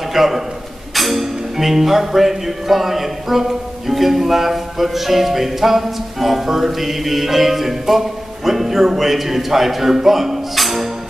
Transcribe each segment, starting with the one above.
to cover. Meet our brand new client, Brooke. You can laugh, but she's made tons of her DVDs and book. Whip your way to tighter buns.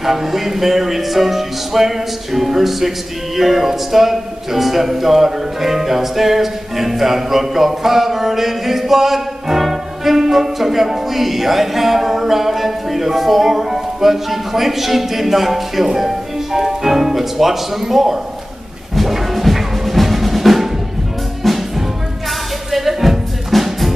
Happily married, so she swears to her 60-year-old stud, till stepdaughter came downstairs and found Brooke all covered in his blood. If Brooke took a plea, I'd have her out at three to four, but she claims she did not kill him. Let's watch some more.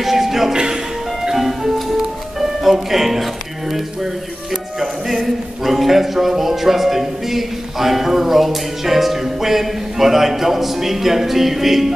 Thinks she's guilty? Okay, now here is where you kids come in. Brooke has trouble trusting me. I'm her only chance to win, but I don't speak MTV.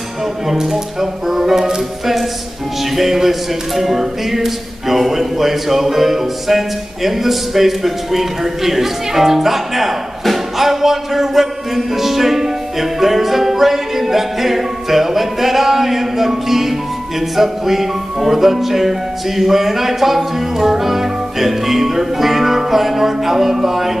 No, Brooke won't help her own defense. She may listen to her peers. Go and place a little sense in the space between her ears. Not now. I want her whipped into shape. If there's a braid in that hair, tell it that I am the key. It's a plea for the chair. See, when I talk to her, I get either plea or plan or alibi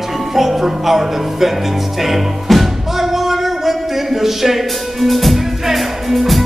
to quote from our defendant's tape. I want her whipped into shape. Jail.